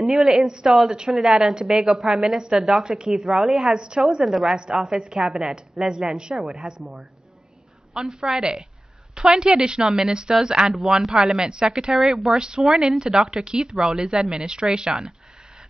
Newly installed Trinidad and Tobago Prime Minister Dr. Keith Rowley has chosen the rest of his cabinet. Leslie Sherwood has more. On Friday, 20 additional ministers and one parliament secretary were sworn into Dr. Keith Rowley's administration.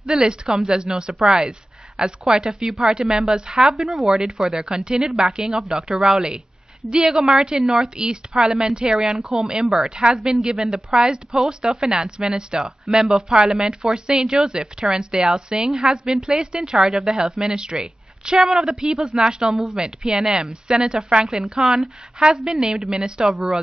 The list comes as no surprise, as quite a few party members have been rewarded for their continued backing of Dr. Rowley. Diego Martin Northeast parliamentarian Colm Imbert has been given the prized post of Finance Minister. Member of Parliament for St. Joseph, Terrence Deyalsingh, has been placed in charge of the Health Ministry. Chairman of the People's National Movement, PNM, Senator Franklin Khan, has been named Minister of Rural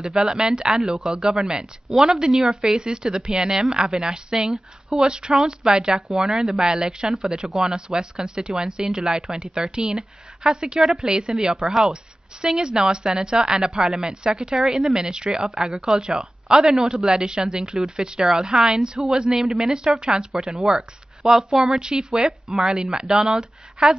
Development and Local Government. One of the newer faces to the PNM, Avinash Singh, who was trounced by Jack Warner in the by-election for the Chaguanas West constituency in July 2013, has secured a place in the upper house. Singh is now a senator and a parliament secretary in the Ministry of Agriculture. Other notable additions include Fitzgerald Hinds, who was named Minister of Transport and Works, while former Chief Whip Marlene McDonald has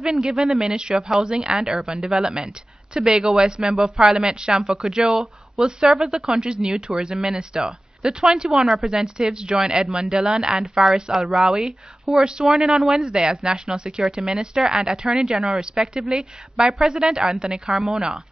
been given the Ministry of Housing and Urban Development. Tobago West Member of Parliament Shamfa Cudjoe will serve as the country's new tourism minister. The 21 representatives join Edmund Dillon and Faris Al Rawi, who were sworn in on Wednesday as National Security Minister and Attorney General respectively by President Anthony Carmona.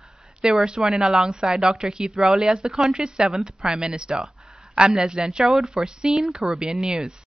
They were sworn in alongside Dr. Keith Rowley as the country's seventh Prime Minister. I'm Leslie Sherwood for CEEN Caribbean News.